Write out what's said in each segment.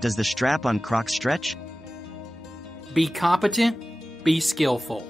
Does the strap on Crocs stretch? Be competent, be skillful.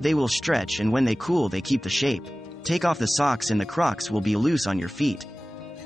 They will stretch and when they cool they keep the shape. Take off the socks and the Crocs will be loose on your feet.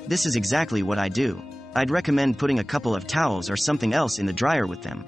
This is exactly what I do. I'd recommend putting a couple of towels or something else in the dryer with them.